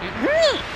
Mm-hmm.